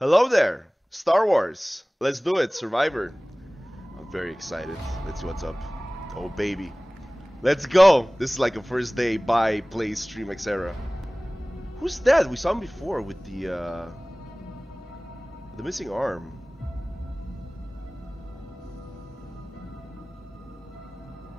Hello there, Star Wars. Let's do it, Survivor. I'm very excited. Let's see what's up. Oh baby, let's go. This is like a first day buy, play, stream, etc. Who's that? We saw him before with the uh, the missing arm.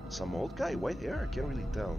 Some old guy, white hair. I can't really tell.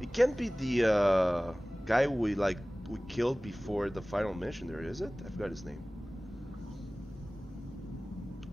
It can't be the uh, guy we like we killed before the final mission there, is it? I forgot his name.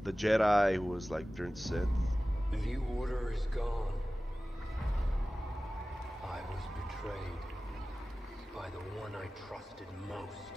The Jedi who was like turned Sith. The order is gone. I was betrayed by the one I trusted most.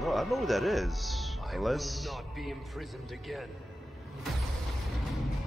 No, I don't know who that is. I Unless will not be imprisoned again.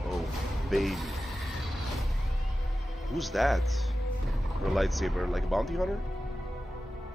Oh baby. Who's that? Her lightsaber, like a bounty hunter?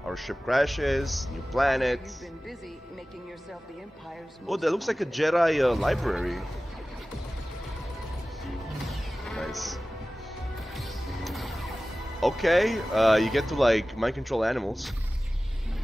Our ship crashes, new planet. You've been busy making yourself the Empire's Oh, that looks like a Jedi uh, library. Nice. Okay, uh, you get to like mind control animals.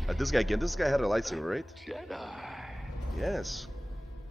Uh, this guy again. This guy had a lightsaber, right? Jedi. Yes.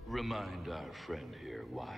Remind our friend here why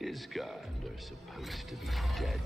his kind are supposed to be dead.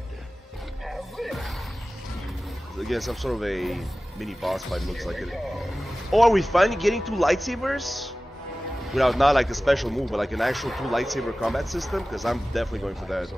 Again, some sort of a mini boss fight looks like it. Oh, are we finally getting two lightsabers? Without not like a special move, but like an actual two lightsaber combat system? Because I'm definitely going for that.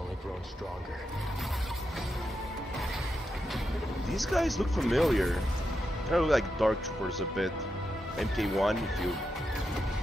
These guys look familiar. Kind of like Dark Troopers a bit. MK1, if you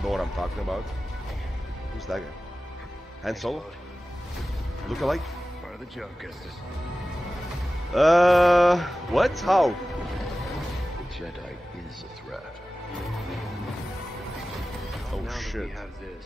know what I'm talking about. Who's that guy? Han Solo? Look alike? Part of the joke, Estes. Uh, what? How? The Jedi is a threat. Oh now shit. we have this,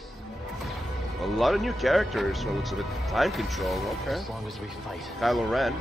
A lot of new characters from the looks of it. Time control, okay. as long as we fight, Kylo Ren.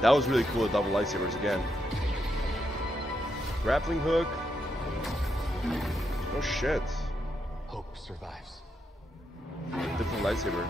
That was really cool, double lightsabers again. Grappling hook. Oh shit. hope survives. Different lightsaber.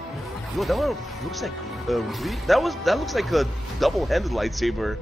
Yo, that one looks like a re that was that looks like a double-handed lightsaber,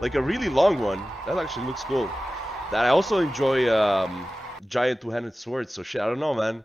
like a really long one. That actually looks cool. That I also enjoy um, giant two-handed swords. So shit, I don't know, man.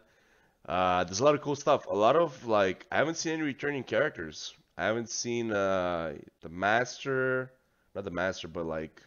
Uh, there's a lot of cool stuff. A lot of like I haven't seen any returning characters. I haven't seen uh, the master, not the master, but like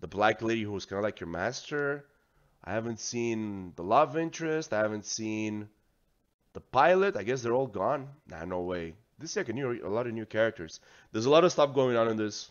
the black lady who was kind of like your master. I haven't seen the love interest. I haven't seen the pilot. I guess they're all gone. Nah, no way. This is like a new, a lot of new characters. There's a lot of stuff going on in this.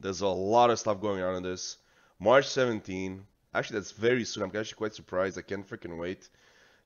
There's a lot of stuff going on in this. March 17. Actually, that's very soon. I'm actually quite surprised. I can't freaking wait.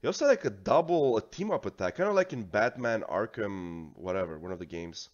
You also had like a double, a team up attack, kind of like in Batman Arkham, whatever, one of the games.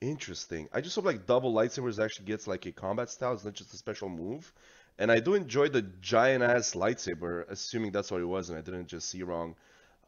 Interesting. I just hope like double lightsabers actually gets like a combat style. It's not just a special move. And I do enjoy the giant ass lightsaber, assuming that's what it was, and I didn't just see wrong.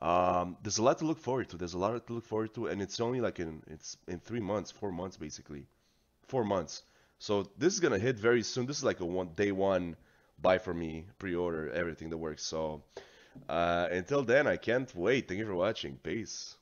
Um, there's a lot to look forward to. There's a lot to look forward to, and it's only like in it's in three months, four months basically, four months. So this is gonna hit very soon. This is like a one day one buy for me, pre-order, everything that works. So uh, until then, I can't wait. Thank you for watching. Peace.